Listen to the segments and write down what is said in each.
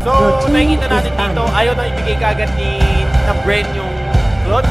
So, nakikita natin dito, ayaw na ibigay kagad ni ng brain yung cloth.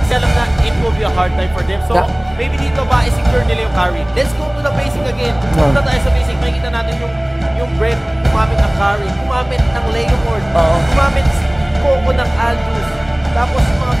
Kasi alam na it will be a hard time for them. So, maybe dito ba i-secure nila yung carry. Let's go to the basic again. Punta tayo sa basic. Makikita natin yung yung brain gumamit ng carry, gumamit ng Leomord, Oo. gumamit si Coco ng Aldous. Tapos mga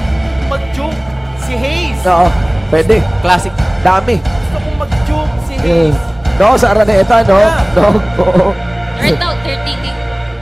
mag-joke si Hayes. Oo, pwede. Classic. Dami. Gusto kong mag-joke si Eh, Hayes. no, sa Araneta, no? Yeah. No, oo. Right now, they're thinking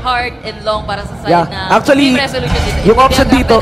hard and long para sa side Yeah. na Actually, team resolution dito. yung option dito-.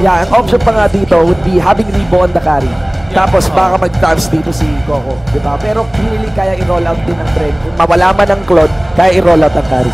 Yeah, ang option pa nga dito would be having Rebo on the carry. Tapos baka mag-dance dito si Coco, di ba? Pero clearly kaya i-roll out din ng trend. Kung mawala man ng Claude, kaya i-roll out ang carry.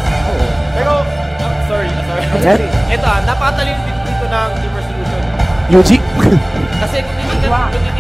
Pero, ah, sorry, ah, sorry. Yan. Ito ah, napakatalino din dito ng team resolution. Yuji? Kasi kung titingnan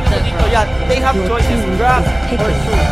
mo dito, yan, they have choices, grab or shoot.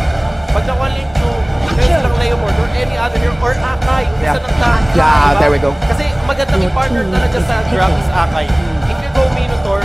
Pag nakuha yung there's lang Leomord or any other hero, or Akai, isa Yeah. ng tank. Yeah, there we go. Kasi magandang i-partner talaga sa grab is Akai. If you go Minotaur,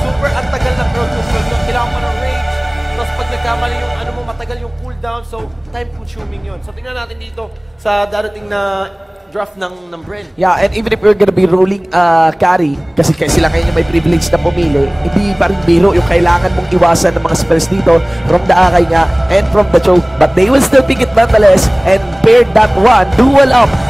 super ang tagal na crowd control yun. Kailangan mo ng rage. Tapos pag nagkamali yung ano mo, matagal yung cooldown. So, time consuming yun. So, tingnan natin dito sa darating na draft ng, ng Bren. Yeah, and even if we're gonna be rolling uh, carry, kasi kasi sila kayo may privilege na pumili, hindi pa rin biro yung kailangan mong iwasan ng mga spells dito from the Akay nga and from the Cho. But they will still pick it nonetheless and pair that one, dual up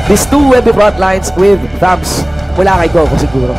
these two heavy front lines with Thams. Mula kay Goku siguro.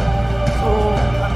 So,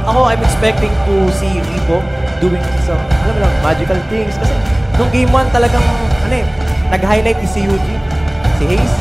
ako, I'm expecting to see Rebo doing some, alam mo lang, magical things. Kasi, nung game 1 talagang, ano eh, nag-highlight si Yuji, si Hayes,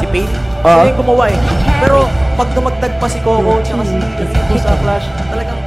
si Payne. Sila yung gumawa eh. Pero, pag dumagdag pa si Coco, tsaka si Rebo sa Clash, talagang,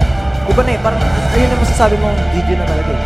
iba na eh, parang, ayun na masasabi mong GG na talaga eh.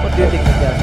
What do you think of that?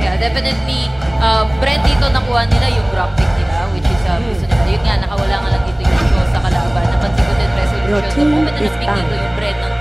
Yeah, definitely. Uh, Brent dito nakuha nila yung drop pick nila, which is uh, gusto nila. Yun nga, nakawala nga lang dito yung show sa kalaban. Napansin ko din resolution. The moment na na-pick dito yung Brent ng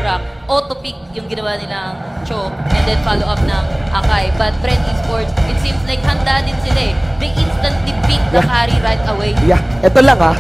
drop, auto-pick yung ginawa nilang Cho, and then follow up ng Akai. But Brent Esports, it seems like handa din sila eh. They instantly pick the Yeah. carry right away. Yeah, eto lang ah.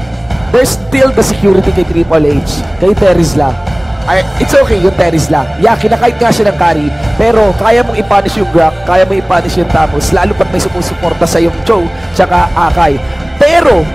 There's still the security kay Triple H, kay Terizla. Ay, it's okay yung Terizla. Yeah, kinakait nga siya ng carry, pero kaya mong i-punish yung Grak, kaya mong i-punish yung Tamos, lalo pag may sumusuporta sa yung Cho, tsaka Akay. Pero,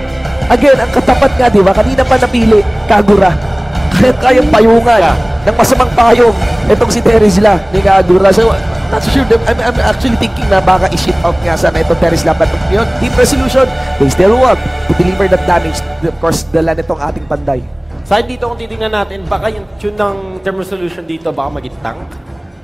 again, ang katapat nga, di ba? Kanina pa napili, Kagura. Kaya kayang payungan ng masamang payong itong si Terizla ni Kagura. So, not so sure. I'm, I'm actually thinking na baka i-ship out nga sana itong Terizla. But yun, team resolution, they still want to deliver that damage. Of course, dala nitong ating panday. Side dito kung titingnan natin, baka yung tune ng term resolution dito baka maging tank.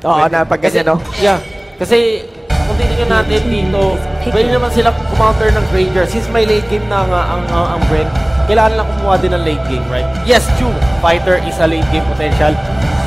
Oo, na pag Kasi, ganyan, no? Yeah. Kasi kung titingnan natin dito, pwede naman sila kumounter ng Granger. Since may late game na nga ang, ang, ang Brent, kailangan lang kumuha din ng late game, right? Yes, true. Fighter is a late game potential.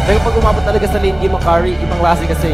Pero pag umabot talaga sa late game ang carry, ibang klase kasi.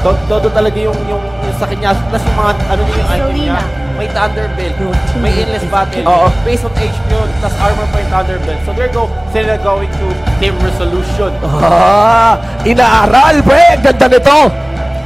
Todo, todo talaga yung, yung, yung sa kanya. Plus yung mga, ano din yung item niya. May Thunderbelt. May Endless Battle. Oo. Based on HP yun. Plus armor pa yung Thunderbelt. So there go. Sila going to Team Resolution. Ah, inaaral, pre! Ang Ganda nito!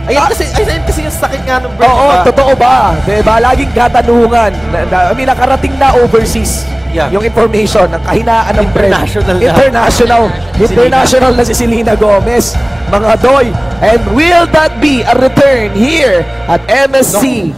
Ayun kasi, ayun kasi yung sakit nga ng Brent. Oo, diba? totoo ba? Diba? Laging katanungan. Na, na, I mean, nakarating na overseas. Yeah. Yung information, ng kahinaan ng brand. International na. International. International na si Selena Gomez. Mga doy. And will that be a return here at MSC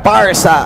Parsa?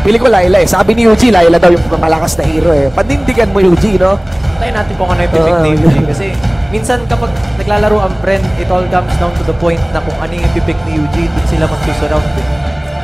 Pili ko Laila eh. Sabi ni Yuji, Laila daw yung malakas na hero eh. Panindigan mo Yuji, no? Tayo natin kung ano yung pipick Oo, ni. Yuji. Kasi minsan kapag naglalaro ang friend, it all comes down to the point na kung ano yung pipick ni Yuji, dun sila magsusurround. Eh.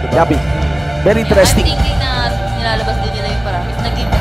Diba? Yabi. Very interesting. I'm thinking na nilalabas din nila yung paramis. Nag-give, eh,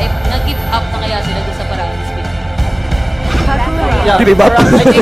Yeah, Give up. I think,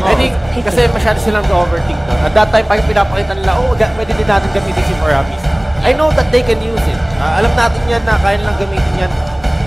I think kasi masyado silang overthink doon. At that time, pag pinapakita nila, oh, pwede din natin gamitin si Paramis. I know that they can use it. Ah, alam natin yan na kaya nilang gamitin yan.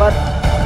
But,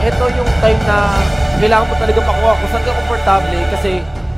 ito yung time na kailangan mo talaga makuha kung saan ka komportable kasi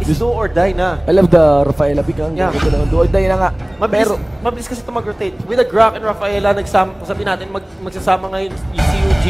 it's do or die na. I love the Rafaela Bicang. Yeah. Yeah. Doon na nga. Mabilis, Pero, mabilis kasi ito mag-rotate. With the Grak and Rafaela, nagsama, sabihin natin, mag, magsasama ngayon yung CUG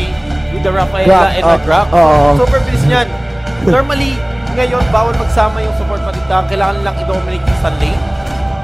with the Rafaela Grak, and oh, the Grak. oo. Super bilis niyan. Normally, ngayon, bawal magsama yung support patintang. Kailangan lang i-dominate yung sun lane.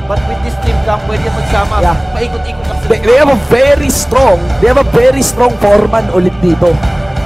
But with this team lang, pwede magsama. Yeah. Paikot-ikot lang sila. they, they have a very strong, they have a very strong foreman ulit dito.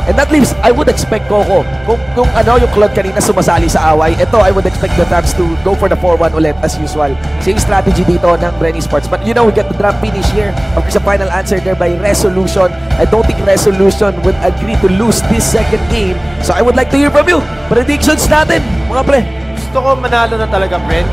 And that leaves, I would expect Coco. Kung, kung ano, yung Claude kanina sumasali sa away, ito, I would expect the Tabs to go for the 4-1 ulit as usual. Same strategy dito ng Brenny Sports. But you know, we get the draft finish here. Of course, the final answer there by Resolution. I don't think Resolution would agree to lose this second game. So I would like to hear from you. Predictions natin, mga pre. Gusto ko manalo na talaga, Brent.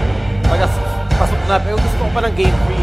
Pag pasok na, pero gusto ko pa ng game 3.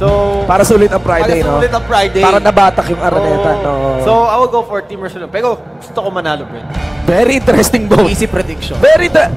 So, Para sulit ang Friday, para no? sulit ang Friday. Para nabatak yung Araneta. Oo. No? So, I will go for Team Resolution. Pero gusto ko manalo, Brent. very interesting vote. Easy prediction. Very tra-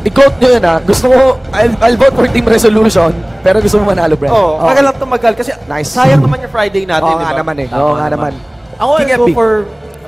I-quote nyo yun ha. Gusto ko, I'll, I'll vote for Team Resolution, pero gusto mo manalo, Brent. Oo, oh, okay. lang tumagal kasi Nice. sayang naman yung Friday natin, Oo di nga ba? naman eh. Oo nga naman. Ako, King I'll go for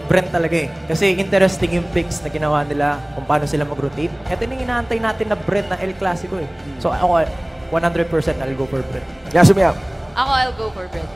Brent talaga eh. Kasi interesting yung picks na ginawa nila kung paano sila mag-rotate. Ito yung inaantay natin na Brent na El Clasico eh. So ako, 100% I'll go for Brent. Yasumi Ako, I'll go for Brent.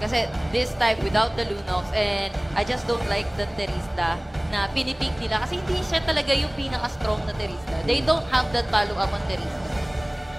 Kasi this time, without the Lunox, and I just don't like the Terista na pinipick nila. Kasi hindi siya talaga yung pinaka-strong na Terista. They don't have that follow-up on Terista.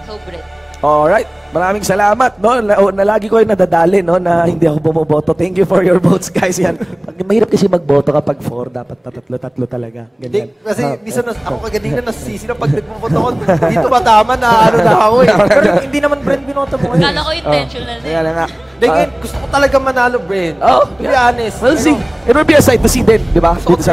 So, Brent. Alright. Maraming salamat, no? Na, oh, na lagi ko yung nadadali, no? Na hindi ako bumoboto. Thank you for your votes, guys. Yan. Pag, mahirap kasi magboto kapag four. Dapat tatlo-tatlo talaga. Di, Ganyan. kasi Ah, minsan nas, ako kaganina nasisisi na pag nagpupunta ko, dito ba tama na ano na ako eh. Pero hindi naman Brent binoto mo. Kala ko intentional Oh. Ayan na nga. Di, ngayon, gusto ko talaga manalo, Brent. Oh, to be honest. We'll see. It will be a sight to see din, di ba? So, Dito sa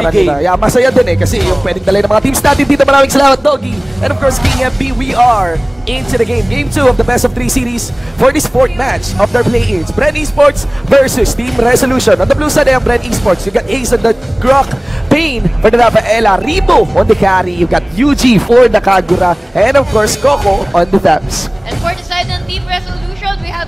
Ranita. game. Yeah, masaya din eh kasi yung pwedeng dalhin ng mga teams natin dito. Maraming salamat, Doggy. And of course, King FB, we are into the game. Game 2 of the best of 3 series for this fourth match of their play-ins. Brand Esports versus Team Resolution. On the blue side, I have Brand Esports. You got Ace on the Grok, Pain for the Rafaela, Ribo on the carry. You got UG for the Kagura, and of course, Coco on the taps. And for the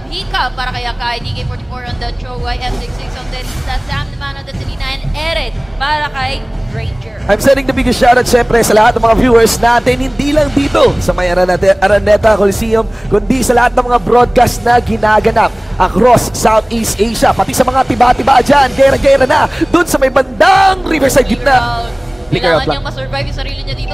Hika para kay Akai, DK44 on the Chowai, F66 on the Lisa, Sam naman on the Selena, and Eren para kay Ranger. I'm sending the biggest shoutout syempre sa lahat ng mga viewers natin, hindi lang dito sa may Araneta, Coliseum, kundi sa lahat ng mga broadcast na ginaganap across Southeast Asia, pati sa mga tiba-tiba dyan, gera-gera na, dun sa may bandang Riverside gitna. Kailangan niyang ma-survive yung sarili niya dito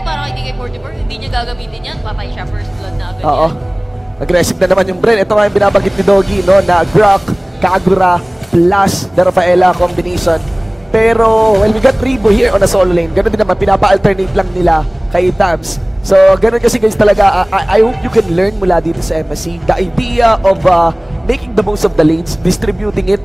para kay DK44. Hindi niya gagamitin yan. Patay siya first blood na agad Oo. yan. Aggressive na naman yung Bren. Ito nga yung binabanggit ni Doggy, no, na Grok, Kagura, plus the Rafaela combination. Pero, well, we got Ribo here on a solo lane. Ganun din naman, pinapa-alternate lang nila kay Tabs. So, ganun kasi guys talaga, I, I hope you can learn mula dito sa MSC. The idea of uh, making the most of the lanes, distributing it.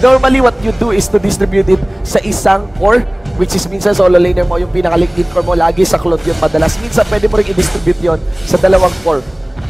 Normally, what you do is to distribute it sa isang core, which is minsan solo laner mo, yung pinaka-link in core mo, lagi sa cloud yun madalas. Minsan, pwede mo rin i-distribute yon sa dalawang core.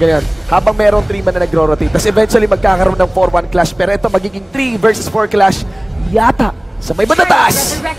Ganyan. Habang merong 3 man na nagro-rotate. Tapos eventually magkakaroon ng 4-1 clash. Pero ito magiging 3 versus 4 clash. Yata. Sa may bandataas. May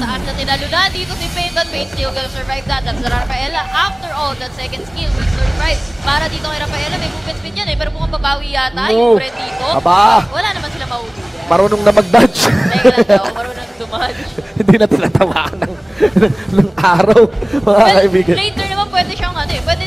taas na tinalunan dito si Pain, but Pain still gonna survive that. That's Rafaela. After all, that second skill will survive. Para dito kay Rafaela, may movement speed yan eh. Pero mukhang babawi yata No. yung friend dito. Aba. Wala naman sila mahuli. Marunong na mag-dodge. Teka lang daw, marunong dumadge. Hindi na tinatamaan ng, ng araw. Mga kaibigan. later naman pwede siyang ano eh, pwede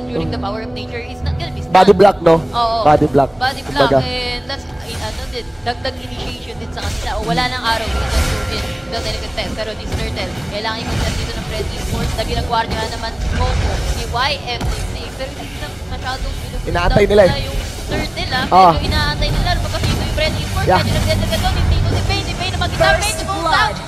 ni Ace yan during the power of nature is not gonna be stunned. Body block, no? Oo. Body block. Body block Kumbaga. and that's eh, ano din, dagdag initiation din sa kanila. O wala nang araw yun just in the telecom test. Pero this turtle, kailangan i-contest dito ng friendly sports na ginagwardiya nga naman si Coco, ni YF66. Pero hindi na masyadong pinupunta Inaantay nila eh. yung turtle ah. Ah. Medyo inaantay nila. Lumabas dito yung friendly sports. Yeah. Medyo nagdadagan doon. Hindi dito si Pain. Na to go down.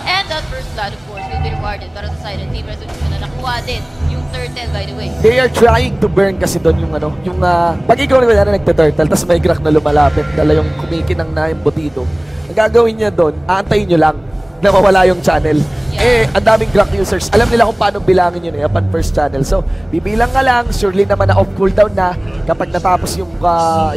And that first blood of course will be rewarded para sa side ng team resolution na nakuha din yung turtle by the way. They are trying to burn kasi doon yung ano, yung uh, pag ikaw na na nagte-turtle, tapos may grak na lumalapit, dala yung kumikinang na embutido. Ang gagawin niya doon, aantayin nyo lang na mawala yung channel. Eh, ang daming grak users. Alam nila kung paano bilangin yun eh, upon first channel. So, bibilang ka lang, surely naman na off cooldown na kapag natapos yung ah,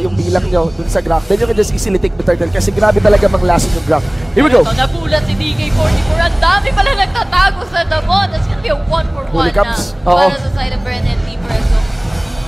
yung bilang nyo dun sa grak. Then you can just easily take the turtle kasi grabe talaga manglason yung grak. Here we go. So nabulat si DK44. Ang dami pala nagtatago sa damo. That's gonna be a one for one na para sa side of Bren and Team Reso.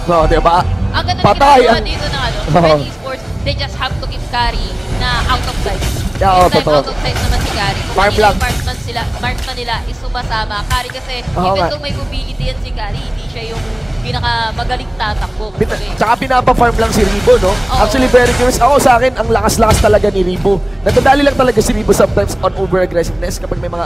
No, di ba? Ang ganda na ginagawa dito ng ano. Bren Esports, they just have to keep carry na out of sight. Yeah, This time, totoo. out of sight naman si carry. Kung kanina lang. yung marksman, sila, marksman nila is sumasama. Carry kasi, Oo even nga. though may mobility yan si carry, hindi siya yung pinakamagaling tatakbo. Pina, eh. tsaka pinapa-farm lang si Ribo, no? Oo. Actually, very curious. Ako sa akin, ang lakas-lakas talaga ni Ribo. Natadali lang talaga si Ribo sometimes on over-aggressiveness kapag may mga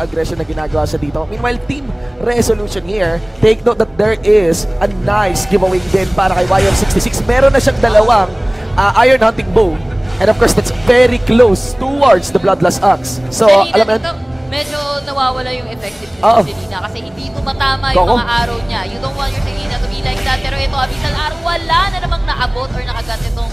aggression na ginagawa sa dito. Meanwhile, Team Resolution here, take note that there is a nice giveaway din para kay YM66. Meron na siyang dalawang ah, Iron Hunting Bow And of course, that's very close towards the Bloodlust Axe. So, Selena alam mo, medyo nawawala yung effectiveness Oo. ni Selena kasi hindi tumatama yung Oo. mga arrow niya. You don't want your Selena to be like that. Pero ito, Abyssal Arrow, wala na namang naabot or nakagat itong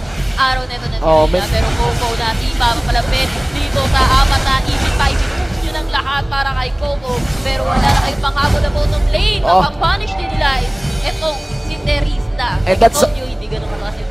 arrow nito na Oo, Selena. Pero Coco na tipa, mapalapit dito sa apat na ibig pa, ibig nyo ng lahat para kay Coco. Pero wala na kayong panghabol na bottom lane. Oo. Ang punish nila is itong si Terista. And that's- told you, hindi ganun nila.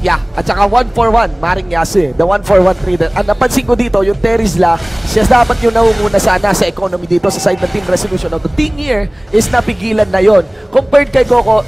Yeah, at saka 1-4-1, Maring Yase. The 1-4-1 trader. Ang napansin ko dito, yung Terizla, siya dapat yung naunguna sana sa economy dito sa side ng Team Resolution. Now, the thing here is napigilan na yon. Compared kay Coco,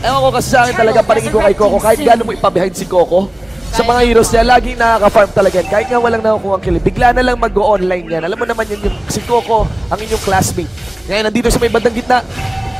ewan ko kasi sa akin talaga paringin ko kay Coco, kahit gano'n mo ipabehind si Coco, sa mga heroes niya, laging nakaka-farm talaga yan. Kahit nga walang nakukuha ang kill, bigla na lang mag-online yan. Alam mo naman yun, yung, si Coco, ang inyong classmate. Ngayon, nandito sa may bandang gitna.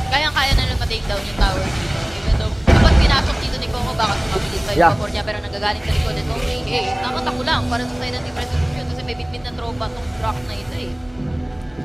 Kayang-kaya na lang ma-take down yung tower dito. Even though, kapag pinasok dito ni Coco, baka sumabilis yung Yeah. niya, pero nagagaling sa likod. Ito, hey, hey, namat ako lang para sa side ng Resolution kasi may bitbit na tropa tong rock na ito eh.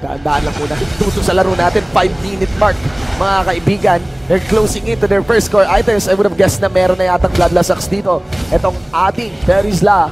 Daan-daan lang muna. Tuto sa laro natin. 5-minute mark. Mga kaibigan, they're closing into their first core items. I would have guessed na meron na yatang Bloodlust Axe dito. Itong ating Terizla.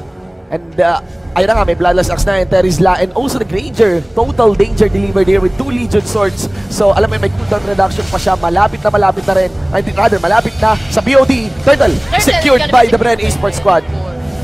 And uh, ayun na nga, may Bloodlust Axe na yung Terizla. And also the Granger. Total danger delivered here with two Legion Swords. So alam mo, may cooldown reduction pa siya. Malapit na malapit na rin. I think rather, malapit na sa BOD. Turtle, Turtle, secured by the Bren Esports Squad.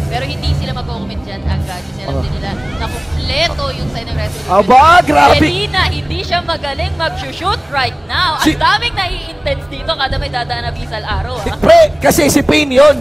Pero hindi sila mag-commit dyan agad kasi alam din nila na kumpleto yung side ng Resolution. Aba, grabe! Selena, hindi siya magaling mag-shoot right now. Ang Si- daming nai-intense dito kada may dadaan na Visal Arrow. Si- Ah. Pre, kasi si Payne yun.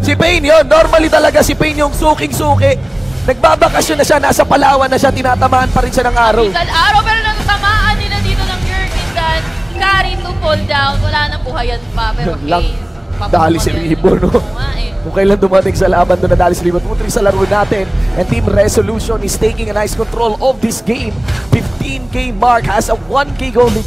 Si Payne yun. Normally talaga si Payne yung suking-suki. Nagbabakasyon na siya, nasa Palawan na siya, tinatamaan pa rin siya ng araw. Visal Arrow, pero nang tamaan nila dito ng Jurgen Gun, carry to fall down. Wala nang buhayan pa, pero Lang- Hayes, dali si. Ribo, no? Eh. Kung kailan dumating sa laban doon na dali si Libot. Putri sa laro natin. And Team Resolution is taking a nice control of this game. 15k mark has a 1k goal lead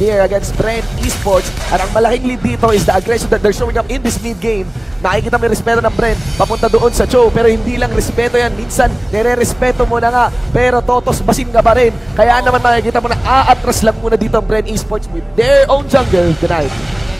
here against Brent Esports. At ang malaking lead dito is the aggression that they're showing up in this mid game. Nakikita mo yung respeto ng Brent papunta doon sa Cho. Pero hindi lang respeto yan. Minsan, nire-respeto mo na nga. Pero totos basin ka pa rin. Kaya naman makikita mo na aatras lang muna dito ang Brent Esports with their own jungle tonight.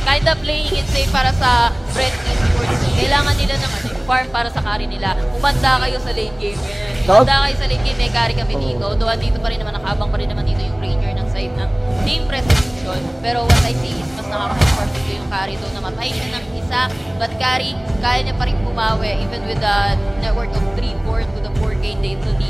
kind of playing it safe para sa Brent Esports. Kailangan nila ng ano, farm para sa carry nila. Umanda kayo sa late game. Umanda kayo sa late game, may carry kami dito. Doon dito pa rin naman, nakabang pa rin naman dito yung Ranger ng side ng Team Resolution. Pero what I see is mas nakaka-farm dito yung carry doon na matay siya ng isa. But carry, kaya niya pa rin bumawi even with the network of 3-4 to the 4K dito ni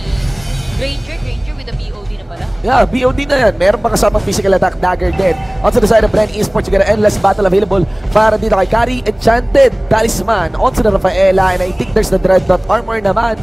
Granger. Granger with the BOD na pala. Yeah, BOD na yan. Meron pa kasamang physical attack, dagger dead. On to the side of Brand Esports, you got an endless battle available para dito kay Kari. Enchanted Talisman on to the Rafaela and I think there's the Dreadnought Armor naman.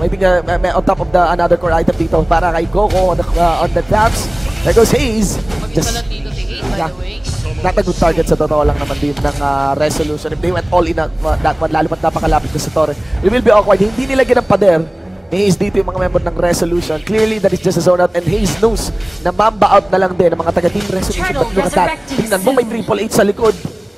I think uh, may- on top of the another core item dito para kay Coco on the, uh, on the taps. There goes. Mag-isa Just dito si by Yeah. the way. not a good target sa totoo lang naman din ng uh, resolution. If they went all in on uh, that one, lalo pat napakalapit na sa Torre, it will be awkward. Hindi nila ng pader. Ni Hayes dito yung mga member ng resolution. Clearly, that is just a zone out and Hayes knows na mamba out na lang din ng mga taga-team resolution. But look at that. Tingnan mo, may triple H sa likod.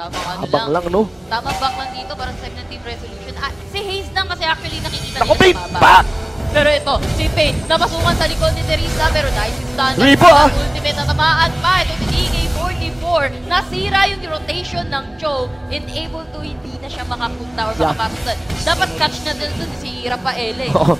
Ano Habang lang, no? Tamang back lang dito para sa side ng Team Resolution. Ah, si Hayes lang kasi actually nakikita Naku, nila sa baba. Back! Pero ito, si Payne, napasukan sa likod ni Teresa, pero nice stun. Ribo, ah! Ultimate na tamaan pa. Ito si DK44. Nasira yung rotation ng Cho. Unable to hindi na siya makapunta or Yeah. makapasok. sa- Dapat catch na din dun si Rafael eh. Oo.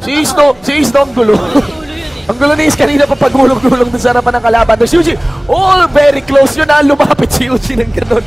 Si Hayes no, si Hayes no, ang gulo. Eh. ang gulo ni Hayes kanina pa pagulong-gulong dun sa harapan ng kalaban. There's Yuji. All very close yun na lumapit si Yuji ng ganun.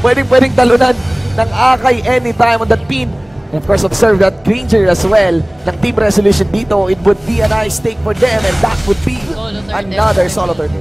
Pwedeng-pwedeng talunan ng Akay anytime on that pin. And of course, observe that Granger as well ng Team Resolution dito. It would be a nice take for them and that would be Solo another solo turtle.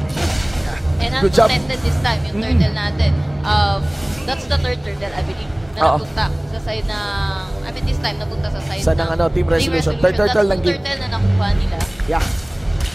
And Good job. this time, yung turtle natin. Um, that's the third turtle, I believe, na napunta sa side ng... I mean, this time, napunta sa side Sa ng ano, Team Resolution. Third turtle That's lang game. turtle na nakuha nila. Yeah.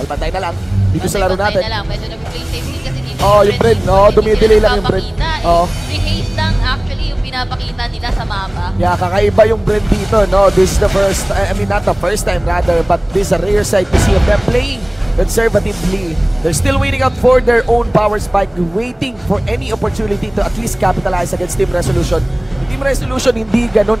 Albantay na lang. Dito sa laro natin. na lang. Medyo nag-play safely kasi dito Oo, yung Esports, oo, dumidelay lang yung nagpapakita eh. Oo. Si Hayes lang actually yung pinapakita nila sa mapa. Yeah, kakaiba yung brand dito, no? This is the first, I mean, not the first time rather, but this is a rare sight to see of them playing conservatively. They're still waiting out for their own power spike, waiting for any opportunity to at least capitalize against Team Resolution. Team Resolution, hindi ganun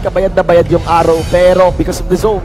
kabayad na bayad yung araw, pero because of the zone,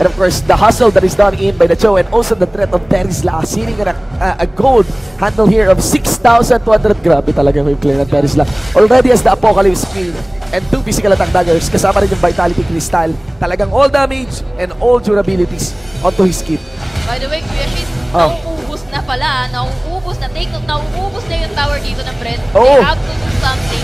and of course, the hustle that is done in by the Cho, and also the threat of Terisla, sitting in a, a, a gold handle here of 6,200. Grabe talaga may player ng Terisla. Already as the Apocalypse Queen, and two physical attack daggers. Kasama rin yung Vitality Crystal. Talagang all damage and all durabilities onto his kit. By the way, Kuya Shin, Oh. nauubos na pala. Nauubos na. Take note, nauubos na yung tower dito ng Brent. They have to do something.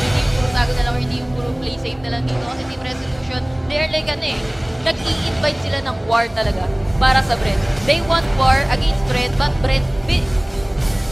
Hindi yung puro sago na lang or hindi yung puro play safe na lang dito. Kasi Team Resolution, they're like ano eh, nag-i-invite sila ng war talaga para sa Brent. They want war against Brent, but Brent,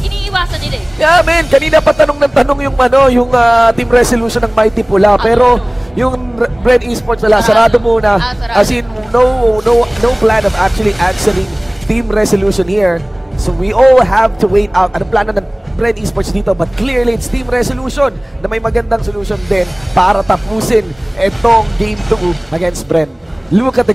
iniiwasan nila eh. Yeah, man. Kanina pa tanong ng tanong yung ano, yung ah, team resolution ng Mighty Pula. Pero yung Red Esports wala, sarado Sarado. muna. Ah, sarado. As in, no, no, no plan of actually answering team resolution here. So we all have to wait out. Anong plano ng Red Esports dito? But clearly, it's team resolution na may magandang solution din para tapusin itong game 2 against Bren. Look at the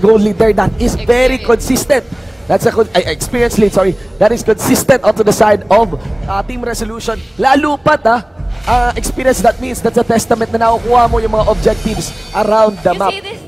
goal leader. That is very consistent. That's a con- ay, experience lead, sorry. That is consistent onto the side of uh, team resolution. Lalo pat ah, uh, experience that means that's a testament na nakukuha mo yung mga objectives around the You map. see this?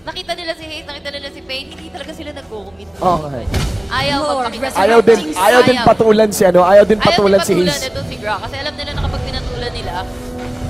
Nakita nila si Hayes, nakita nila si Payne, hindi talaga sila nag-commit. Okay. Ayaw magpakita. Ayaw din, ayaw din patulan si ano, ayaw din patulan si patulan Hayes. ito si Gra kasi alam nila na kapag pinatulan nila,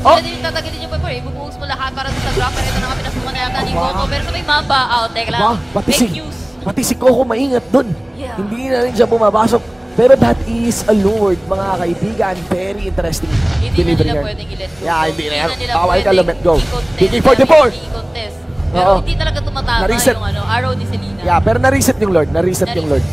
Oh! din yung tatagilin yung paper, ibubuhos mo lahat para sa Gra, pero ito na nga pinasukan na yata ni Coco, pero sabay maba out, teka lang, Wow, pati si, fake news. pati si Coco maingat dun. Yeah. Hindi na rin siya bumabasok. Pero that is a lord, mga kaibigan. Very interesting Hindi na delivery nila pwedeng i-let go. Yeah, hindi na yan. Bawal ka let go. i-contest. DK44. Hindi i-contest. Pero Oo. hindi talaga tumatama Na-reset. yung ano, arrow ni Selena. Yeah, pero na-reset yung Lord. Na-reset yung Lord.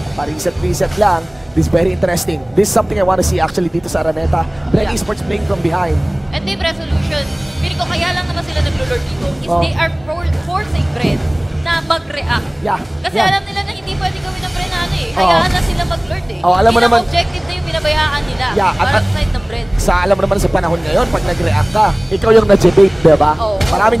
Pa-reset-reset lang. This is very interesting. This is something I want to see actually dito sa Araneta. Red Yeah. Esports playing from behind. And Team Resolution, feeling ko kaya lang naman sila naglo-lord dito is Oh. they are for- forcing Brent na mag-react. Yeah. Kasi yeah. alam nila na hindi pwede gawin ng ano eh. Hayaan na sila mag-lord eh. Oh, alam mo naman- objective na yung binabayaan nila. Yeah, at- side ng Brent. Sa alam mo naman sa panahon ngayon, pag nag-react ka, ikaw yung na-debate, di ba? Oo. Maraming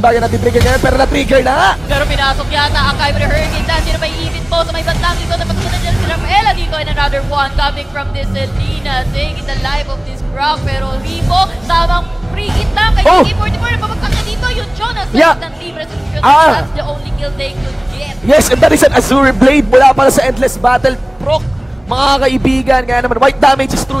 bagay na trigger ngayon, pero na-trigger na. Pero pinasok yata ang Kyber Hurricane Dance. Sino may ibit po sa may bandang dito na pagkunan nila si Rafaela dito. And another one coming from this Selena. Taking the life of this Brock. Pero Rivo, tamang hit lang. Kay Oh! K44 na pabagsak niya dito. Yung Jonas Yeah. ng Team Resolution. Ah. That's the only kill they could get. Yes, and that is an Azure Blade mula para sa Endless Battle. Proc, mga kaibigan, kaya naman, white damage is true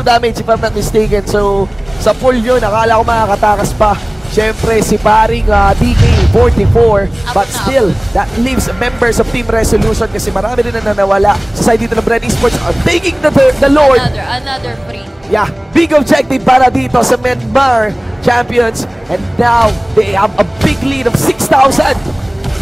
damage if I'm not mistaken. So, sa full yun, akala ko makakatakas pa. Siyempre, si paring ah, DK44. But na still, that leaves members of Team Resolution kasi marami rin na nanawala sa side dito ng Brand Esports are taking the, the Lord. Another, another free. Yeah, big objective para dito sa Myanmar champions. And now, they have a big lead of 6,000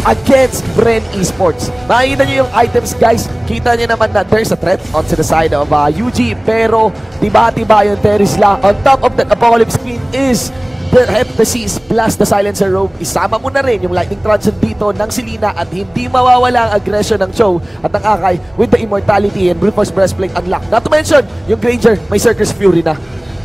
against Bren Esports. Makikita nyo yung items, guys. Kita nyo naman na there's a threat on the side of uh, UG. Pero, tiba-tiba yung Terisla. On top of that Apocalypse Queen is the Heptasis plus the Silencer Robe. Isama mo na rin yung Lightning Truncheon dito ng Selena at hindi mawawala ang aggression ng Cho at ng Akai with the Immortality and Brute Force Breastplate unlocked. Not to mention, yung Granger, may Circus Fury na.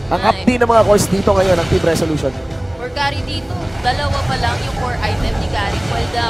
Ang Nice. update ng mga cores dito ngayon ng Team Resolution. For Gary dito, dalawa pa lang yung core item ni Gary. While the,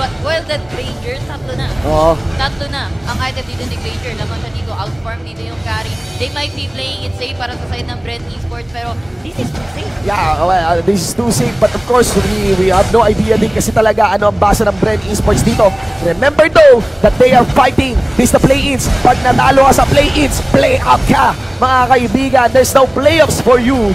but, while the Granger, tatlo na. Oo. Tatlo na. Ang item dito ni Granger, laman siya dito, outfarm dito yung carry. They might be playing it safe para sa side ng Brent Esports, pero this is too safe. Yeah, well, uh, this is too safe but of course we, we have no idea din kasi talaga ano ang basa ng Bren Esports dito. Remember though that they are fighting this the play-ins. Pag natalo ka sa play-ins, play out ka mga kaibigan. There's no playoffs for you.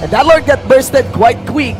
And that Lord got bursted quite quick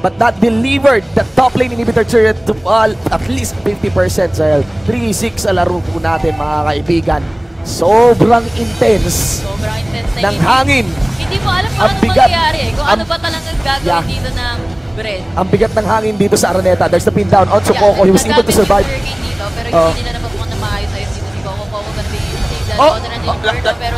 but that delivered the top lane inhibitor turret to fall at least 50% Sahel. 3-6 sa laro po natin mga kaibigan. Sobrang intense Sobrang intense na ng hindi- hangin. Hindi mo alam kung Ang ano bigat. mangyayari eh. Kung Ang- ano ba talagang gagawin Yeah. dito ng Brent. Ang bigat ng hangin dito sa Araneta. There's the pin down on Coco. He was able to survive. Dito, pero Oh. hindi nila na maayos ayos dito si Coco. Coco gonna be able to save that. Oh. Oh. na yung Oh, that- pero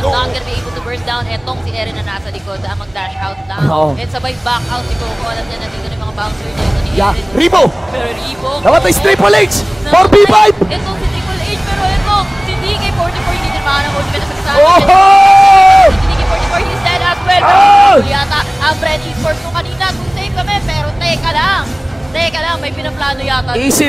oh. not gonna be able to burst down. Etong si Eren na nasa likod ang mag-dash out lang. Oh. And sabay back out si Coco. Alam niya na dito na yung mga bouncer dito ni Yeah. Eren. Ribo! Pero Ribo. Namatay si Triple H! namatay. 4v5! Ito si Triple H pero ito si DK44 hindi din makanang ultimate na sagsama. Oh! Si DK44 is dead as well. Oh! Pero yata ang Brent Esports nung kanina. Kung safe kami pero teka lang. Teka lang, may pinaplano yata. Easy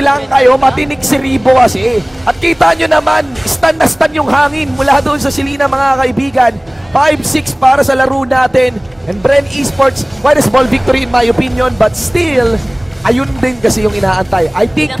lang kayo, matinig si Ribo kasi. At kita nyo naman, stun na stun yung hangin mula doon sa Silina mga kaibigan. 5-6 para sa laro natin. And Bren Esports, quite a small victory in my opinion, but still, ayun din kasi yung inaantay. I think,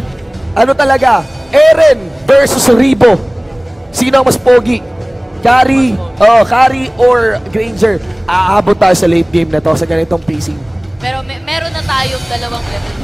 ano talaga, Eren versus Ribo. Sino ang mas pogi? Kari, oh, Kari or Granger. Aabot tayo sa late game na to sa ganitong pacing. Pero me- meron na tayo yung dalawang level 15 sa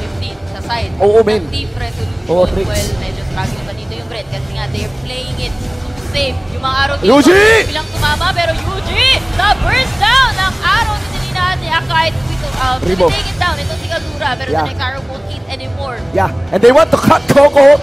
side. Oo, men. Team Resolution. Oo, Trix. well, medyo struggling pa dito yung Brent kasi nga they're playing it to save. Yung mga araw dito, Yuji! bilang tumama, pero Yuji, the burst down ng ni Selena at ni Akite. Ito, um, Ribo. take it down. Ito si Kazura, pero Yeah. the next arrow won't hit anymore. Yeah, and they want to cut Coco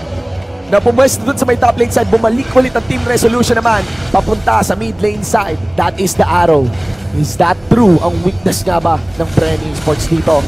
na pumwesto dun sa may top lane side. Bumalik ulit ang Team Resolution naman papunta sa mid lane side. That is the arrow. Is that true? Ang weakness nga ba ng Brenny Sports dito?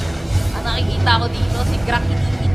Ang nakikita ko dito, si Grak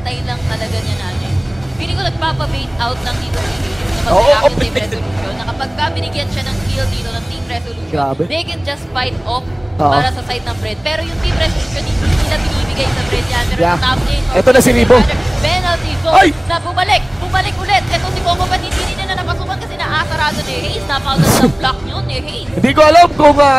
hinihintay lang talaga niya natin. Feeling ko nagpapa-bait out lang dito si Hades na oo, ng Team Resolution na kapag ka binigyan siya ng kill dito ng Team Resolution, Grabe. they can just fight off Oo. para sa side ng Bread. Pero yung Team Resolution, hindi nila binibigay sa Bread yan. Pero Yeah. top lane, Eto na si Ribo. Penalty zone Ay! na bumalik. Bumalik ulit. Ito si Coco pa hindi nila napasukan kasi naasarado ni Hayes. Napakagandang block yun ni Hayes. Hindi ko alam kung uh,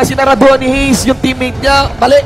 sinaraduhan ni Hayes yung teammate niya. Mali.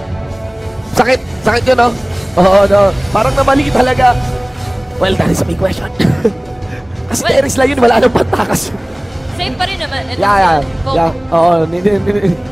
Sakit. Sakit yun, no? Oo, no. Parang namali talaga. Well, that is a big question. Kasi Well- Teres lang yun, wala nang pantakas. Safe pa rin naman. Ito yeah, yeah. Coco. Yeah. Oo,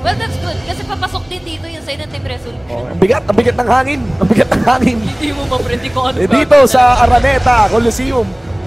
Well, that's good. Kasi papasok din dito yung side ng Team Resolution. Ang bigat, ang bigat ng hangin. Ang bigat ng hangin. Hindi mo ma-predict kung ano Eh, dito sa Araneta Coliseum,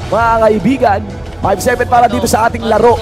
mga kaibigan, 5-7 para dito sa ating laro.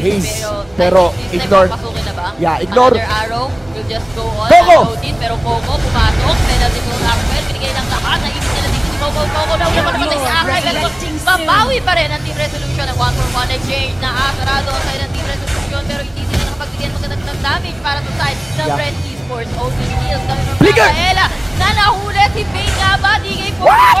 Hayes, Pero, ignore. papasukin na ba? Yeah, ignore. Another arrow will just go on. Coco! Pero Coco pumasok. Penalty ko Axel. Binigay ng lahat. Naibig nila dito si Coco. Coco na naman naman si Axel. Pero mabawi pa rin ang Team Resolution ng 1 for 1 exchange na asarado ang side ng Team Resolution. Pero hindi sila nakapagbigyan magandang ng damage para sa side ng. Red Esports. Open kills coming from Flicker! Rafaela na nahuli si Bane nga ba? DK44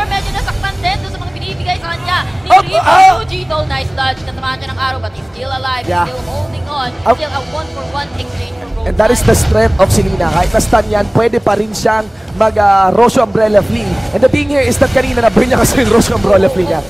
medyo nasaktan din doon sa binibigay sa kanya ni Up, Rico ah! Fujito. Nice dodge. Nasamahan siya ng araw but he's still alive. Yeah. Still holding on. Up. Still a one for one exchange both And that is the strength of Selena. Kahit na-stun yan, pwede pa rin siyang mag-Rosho Umbrella Flea. And the thing here is that kanina na-burn niya kasi yung Rosho Umbrella Flea niya.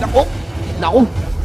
Naku! Naku!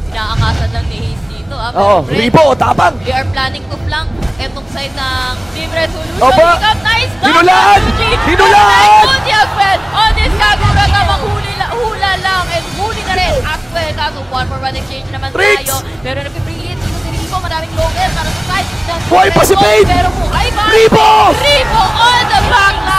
Inaangasan lang ni dito. Ah, Oo, Ribo, tapang! They are planning to flank etong side ng Team Resolution. He got nice dodge. Hinulaan! Hinulaan! And nice Yuji as well. On this Kagura na manghuli la, hula lang and huli na rin as well. Kaso one for one exchange naman Tricks! tayo. Pero nag-free-hit dito si Rico. Maraming low air para sa side ng Buhay pa si Rico. Bane! Pero buhay pa. Ribo! Rico on the back line.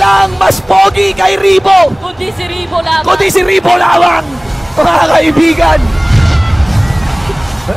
Walang mas pogi kay Ribo! Kundi si Ribo lamang. Kundi si Ribo lamang! Mga kaibigan!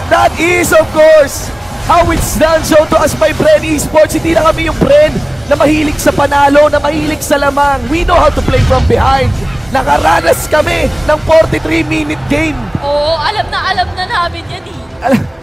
That is, of course, how it's done shown to us by Bren Esports. Hindi na kami yung Bren na mahilig sa panalo, na mahilig sa lamang. We know how to play from behind. Nakaranas kami ng 43-minute game. Oo, alam na alam na namin yan eh.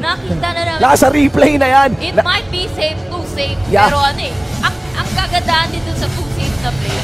Nakita na namin. Nasa replay na yan. It Na- might be safe to safe. Yeah. Pero ano eh, kagandahan din dun sa too safe na play,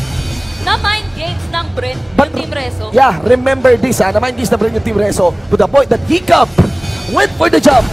na mind games ng Brent, But- yung Team Reso. Yeah, remember this ha, naman this na Bren yung Team Reso to the point that Hiccup went for the jump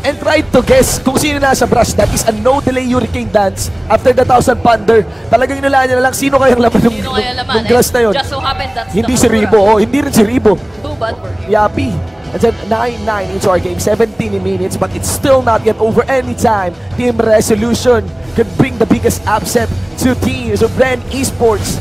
and tried to guess kung sino nasa brush. That is a no delay hurricane dance after the thousand thunder. Talagang inulaan niya na lang sino kayang laman ng, Sino kaya laman? ng grass na yun. Just so happened that's Hindi si. Ribo, oh, hindi rin si Ribo. Too bad for you. Yapi. And then 9-9 into our game, 17 minutes, but it's still not yet over anytime. Team Resolution could bring the biggest upset to teams of Brand Esports.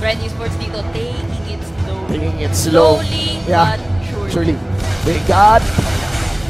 Brent Esports dito, taking it slow. Taking it slow. Slowly, Yeah, but surely. surely. They got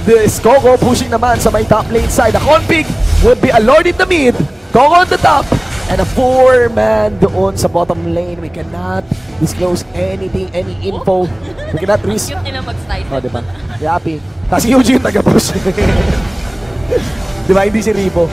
this Coco pushing naman sa may top lane side. The config will be a Lord in the mid, Coco on the top, and a four-man doon sa bottom lane. We cannot disclose anything, any info. We cannot risk. Cute nila mag-style. Oh, di ba? Yapi. Tapos si Eugene yung taga-push. di ba? Hindi si Ribo.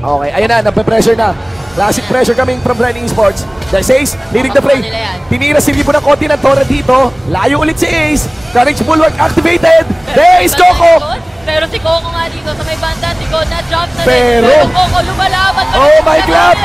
Okay, ayun na, nape-pressure na. Classic pressure coming from Brand Esports. The Ace, leading the play. Tinira si Ribo ng konti ng Torre dito. Layo ulit si Ace. Courage Bulwark activated. There is Coco. Pero si Coco nga dito sa may banda, si God na jump na Pero-. Pero Coco lumalaban Oh my God!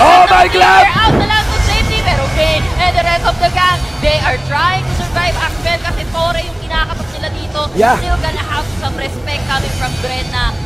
Oh my God! Out na lang to safety. Pero Bane and the rest of the gang, they are trying to survive Axel kasi Torre yung kinakatok nila dito. Yeah. Still gonna have some respect coming from Bren na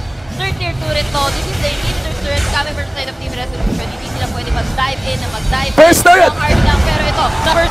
third tier turret to. This is the initial turret coming from the side of Team Resolution. Hindi sila pwede mag-dive in na mag-dive First turret! Hard lang. Pero ito,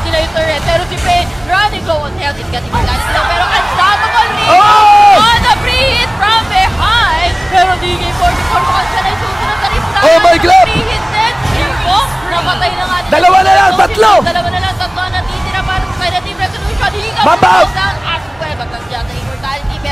nila yung turret. Pero si Bane, running low on health. It's getting magalit sila. Pero unstoppable Rico Oh! on the free hit from behind. Pero DK44 mukhang siya na yung susunod na rin Oh my God! Free hit din. Rico, napatay na nga. Dalawa na lang, tatlo! Dalawa na lang, tatlo na natitira para sa side ng Team Resolution. Hika, Mabaw! down. At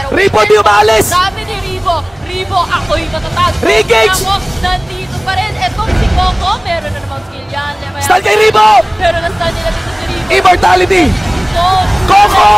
Ribo di umalis! Sabi Ribo, ako'y natatag. Regage! Ako, nandito pa rin. Etong si Coco, meron na namang skill yan. Stun kay Ribo! Pero na-stun nila dito si Ribo. Immortality! Coco!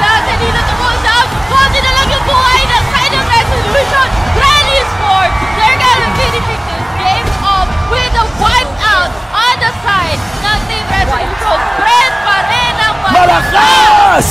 Natin dito tumusap. Konti na lang yung buhay ng Final Resolution. Rally Sport. They're gonna finishing this game off with a wipe out on the side ng Team Resolution. Brent pa rin ang Malakas!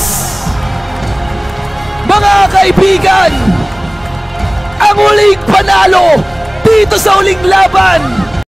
Mga kaibigan, ang huling panalo dito sa huling laban